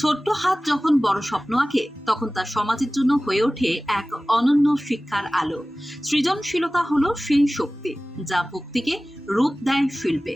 ছোট্ট হাত যখন বড় স্বপ্ন আঁকে, তখন তা সমাজের জন্য হয়ে ওঠে এক অনন্য শিক্ষার আলো। সৃজনশীলতা হলো সেই শক্তি, যা ভক্তিকে রূপ দেয় শিল্পে।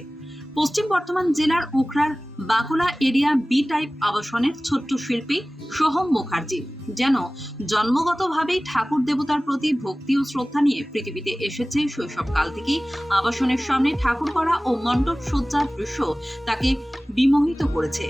পশ্চিম বর্ধমান জেলার উখড়ার বাকুলা এরিয়া বি টাইপ আবাসনের ছোট্ট শিল্পী সোহম মুখার্জি, যেন জন্মগতভাবেই ঠাকুর দেবতার প্রতি ভক্তি ও শ্রদ্ধা নিয়ে পৃথিবীতে এসেছে শৈশবকাল থেকেই। আবাসনের সামনে ঠাকুর করা ও মণ্ডপ সজ্জার দৃশ্য তাকে বিমোহিত করেছে।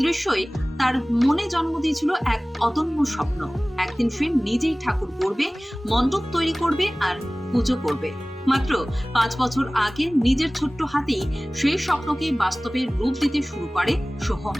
দৃশ্যই তার মনে জন্ম দিয়েছিল এক অদম্য স্বপ্ন। একদিন সে নিজেই ঠাকুর করবে, মণ্ডপ তৈরি করবে আর পুজো করবে। মাত্র পাঁচ বছর আগে নিজের ছোট্ট হাতেই সেই স্বপ্নকে বাস্তবে রূপ দিতে শুরু করে সোহম।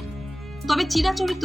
তবে চিরাচরিত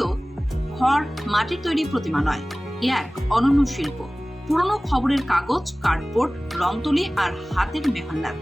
খড় মাটির তৈরি প্রতিমা নয়, এ এক অনন্য শিল্প। পুরনো খবরের কাগজ, কার্ডবোর্ড, রংতুলি আর হাতের মেহান্নাত।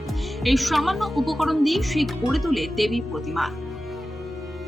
এই সামান্য উপকরণ দিয়ে সে গড়ে তোলে দেবী প্রতিমা।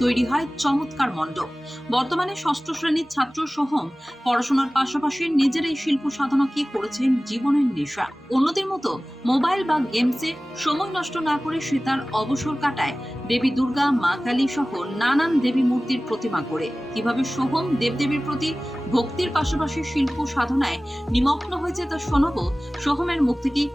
তৈরি হয় চমৎকার মণ্ডপ। বর্তমানে ষষ্ঠ শ্রেণির ছাত্র সোহম পড়াশোনার পাশাপাশি নিজের এই শিল্প সাধনাকে করেছেন জীবনের নেশা। অন্যদের মতো মোবাইল বা গেমসে সময় নষ্ট না করে সে তার অবসর কাটায় দেবী দুর্গা, মা কালী সহ নানান দেবী মূর্তির প্রতিমা করে। কীভাবে সোহম দেবদেবীর প্রতি ভক্তির পাশাপাশি শিল্প সাধনায় নিমগ্ন হয়েছে তা শোনাবো সোহমের মুখ থেকেই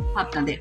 আপনাদের।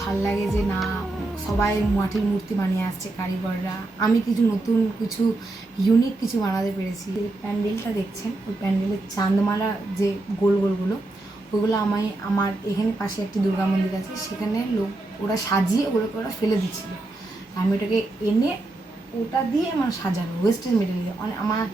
ভালো লাগে যে না সবাই মাটির মূর্তি বানিয়ে আসছে, কারিগররা। আমি কিছু নতুন, কিছু ইউনিক কিছু বানাতে পেরেছি। এই প্যান্ডেলটা দেখছেন, ওই প্যান্ডেলের চাঁদমালা যে গোল গোলগুলো ওগুলো আমায়, আমার এখানে পাশে একটি দুর্গা মন্দির আছে, সেখানে লোক, ওরা সাজিয়ে ওগুলোকে ওরা ফেলে দিচ্ছিল। আমি ওটাকে এনে ওটা দিয়ে আমার সাজানো ওয়েস্টেজ মেটেরিয়াল অনেক আমার,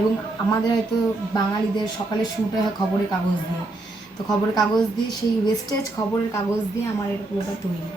এবং আমাদের হয়তো বাঙালিদের সকালে শুরুটা হয় খবরের কাগজ দিয়ে। তো খবরের কাগজ দিয়ে, সেই ওয়েস্টেজ খবরের কাগজ দিয়ে আমার এটা পুরোটা তৈরি।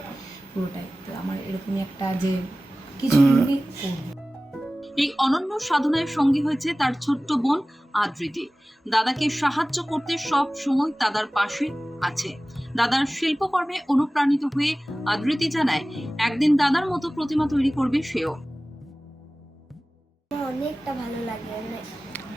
পুরোটাই। তো আমার এরকমই একটা যে কিছু করব। এই অনন্য সাধনায় সঙ্গী হয়েছে তার ছোট্ট বোন আদৃতি দাদাকে সাহায্য করতে সব সময় দাদার পাশে আছে। দাদার শিল্পকর্মে অনুপ্রাণিত হয়ে আদৃতি জানায় একদিন দাদার মতো প্রতিমা তৈরি করবে সেও। অনেকটা ভালো লাগে মানে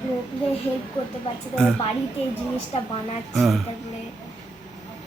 লোকদের হেল্প করতে পারছি তারপরে বাড়িতে এই জিনিসটা বানাচ্ছি হ্যাঁ। তারপরে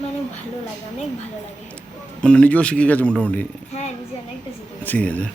মানে ভালো লাগে অনেক ভালো লাগে। মানে নিজেও শিখে গেছে মোটামুটি। হ্যাঁ ঠিক আছে।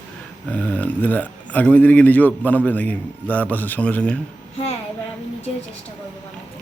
আগামী দিনে কি নিজেও বানাবে নাকি দাদার পাশে সঙ্গে সঙ্গে? হ্যাঁ এবার আমি নিজেও চেষ্টা করব বানাতে।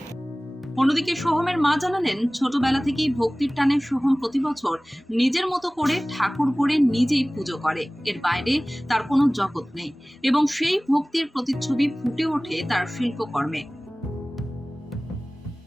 অন্যদিকে সোহমের মা জানালেন ছোটবেলা থেকেই ভক্তির টানে সোহম প্রতি বছর নিজের মতো করে ঠাকুর করে নিজেই পুজো করে। এর বাইরে তার কোনো জগৎ নেই এবং সেই ভক্তির প্রতিচ্ছবি ফুটে ওঠে তার শিল্পকর্মে।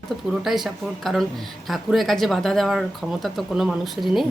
তো পুরোটাই সাপোর্ট কারণ ঠাকুরের কাছে বাধা দেওয়ার ক্ষমতা তো কোনো মানুষেরই নেই।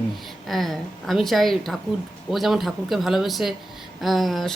হ্যাঁ, আমি চাই ঠাকুর ও যেমন ঠাকুরকে ভালোবেসে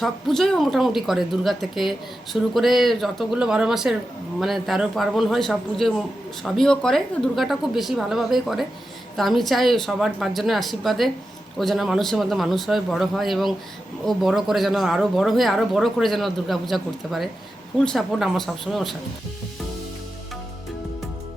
সব পুজোই মোটামুটি করে। দুর্গা থেকে শুরু করে যতগুলো বারো মাসের মানে তেরো পার্বণ হয় সব পুজো সবই ও করে। তো দুর্গাটা খুব বেশি ভালোভাবেই করে। তো আমি চাই সবার পাঁচজনের আশীর্বাদে ও যেন মানুষের মতো মানুষ হয় বড় হয় এবং ও বড় করে যেন আরও বড় হয়ে আরও বড় করে যেন দুর্গাপূজা করতে পারে। ফুল সাপোর্ট আমার সবসময় ওর সাথে।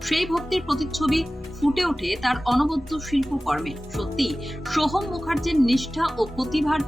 সেই ভক্তির প্রতিচ্ছবি ফুটে ওঠে তার অনবদ্য শিল্পকর্মে। সত্যি সোহম মুখার্জির নিষ্ঠা ও প্রতিভার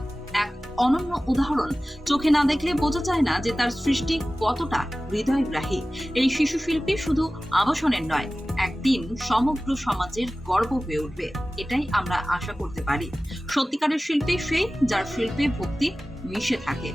এক অনন্য উদাহরণ। চোখে না দেখলে বোঝা যায় না যে তার সৃষ্টি কতটা হৃদয়গ্রাহী। এই শিশু শিল্পী শুধু আবাসনের নয়, একদিন সমগ্র সমাজের গর্ব হয়ে উঠবে, এটাই আমরা আশা করতে পারি। সত্যিকারের শিল্পী সেই যার শিল্পে ভক্তি মিশে থাকে।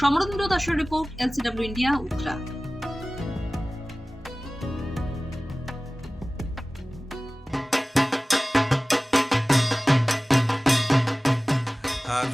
সমরেন্দ্র দাসের রিপোর্ট, এলসিডব্লিউ ইন্ডিয়া, উত্তরা।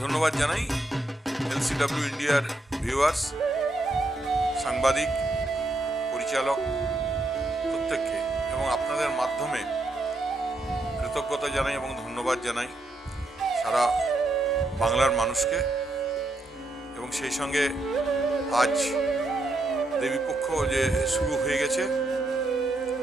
ধন্যবাদ জানাই এলসিডব্লিউ ইন্ডিয়ার ভিউয়ার্স সাংবাদিক, পরিচালক প্রত্যেককে এবং আপনাদের মাধ্যমে কৃতজ্ঞতা জানাই এবং ধন্যবাদ জানাই সারা বাংলার মানুষকে। এবং সেই সঙ্গে আজ দেবীপক্ষ যে শুরু হয়ে গেছে,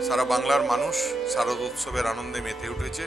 সারা বাংলার মানুষ শারদ উৎসবের আনন্দে মেতে উঠেছে।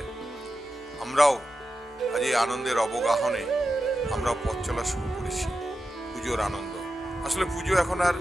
আমরাও আজ এই আনন্দের অবগাহনে আমরা পথ চলা শুরু করেছি। পুজোর আনন্দ। আসলে পুজো এখন আর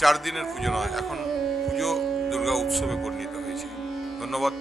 চার দিনের পুজো নয়, এখন পুজো দুর্গা উৎসবে পরিণত হয়েছে। ধন্যবাদ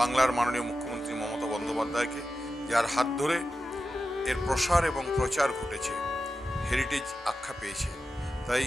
বাংলার মাননীয় মুখ্যমন্ত্রী মমতা বন্দ্যোপাধ্যায়কে, যার হাত ধরে এর প্রসার এবং প্রচার ঘটেছে হেরিটেজ আখ্যা পেয়েছে। তাই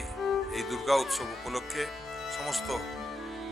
এই দুর্গা উৎসব উপলক্ষে সমস্ত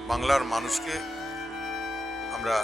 বাংলার মানুষকে আমরা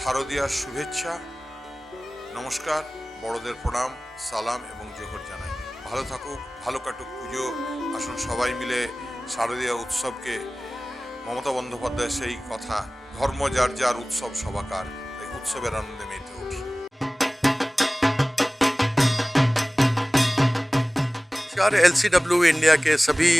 শারদীয়ার শুভেচ্ছা নমস্কার বড়দের প্রণাম সালাম এবং জোহর জানাই ভালো থাকুক ভালো কাটুক পুজো আসুন সবাই মিলে শারদীয় উৎসবকে মমতা বন্দ্যোপাধ্যায়ের সেই কথা ধর্ম যার যার উৎসব সবাকার এই উৎসবের আনন্দে মেতে উঠি नमस्कार एल इंडिया के सभी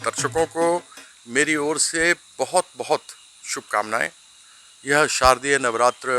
दर्शकों को मेरी ओर से बहुत बहुत शुभकामनाएं यह शारदीय नवरात्र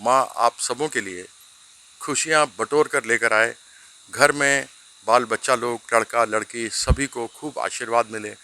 माँ आप सबों के लिए खुशियाँ बटोर कर लेकर आए। घर में बाल बच्चा लोग, लड़का, लड़की सभी को खूब आशीर्वाद मिले।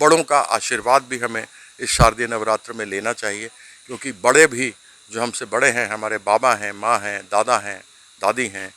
बड़ों का आशीर्वाद भी हमें इस शारदीय नवरात्र में लेना चाहिए, क्योंकि बड़े भी जो हमसे बड़े हैं, हमारे बाबा हैं, माँ हैं, दादा हैं, दादी हैं,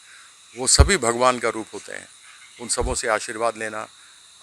वो सभी भगवान का रूप होते हैं। उन सबों से आशीर्वाद लेना,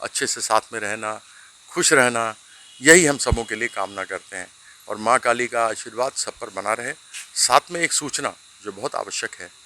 अच्छे से साथ में रहना, खुश रहना, यही हम सबों के लिए कामना करते हैं। और माँ काली का आशीर्वाद सब पर बना रहे। साथ में एक सूचना जो बहुत आवश्यक है।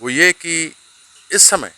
वो ये कि इस समय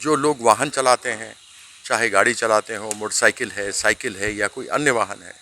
जो लोग वाहन चलाते हैं, चाहे गाड़ी चलाते हो, मोटरसाइकिल है, साइकिल है या कोई अन्य वाहन है,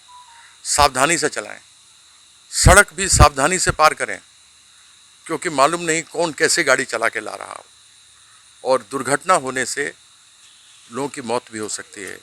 सावधानी से चलाएँ। सड़क भी सावधानी से पार करें, क्योंकि मालूम नहीं कौन कैसे गाड़ी चला के ला रहा हो। और दुर्घटना होने से लोगों की मौत भी हो सकती है,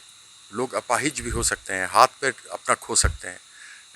लोग अपाहिज भी हो सकते हैं, हाथ पैर अपना खो सकते हैं।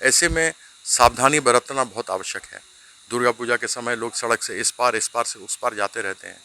ऐसे में सावधानी बरतना बहुत आवश्यक है। दुर्गा पूजा के समय लोग सड़क से इस पार इस पार से उस पार जाते रहते हैं।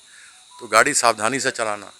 तो गाड़ी सावधानी से चलाना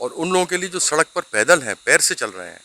और उन लोगों के लिए जो सड़क पर पैदल हैं, पैर से चल रहे हैं,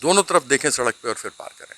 दोनों तरफ़ देखें सड़क पर और फिर पार करें।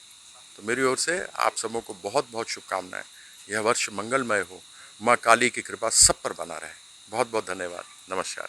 तो मेरी ओर से आप सबों को बहुत बहुत शुभकामनाएँ। यह वर्ष मंगलमय हो। माँ काली की कृपा सब पर बना रहे। बहुत बहुत धन्यवाद। नमस्कार।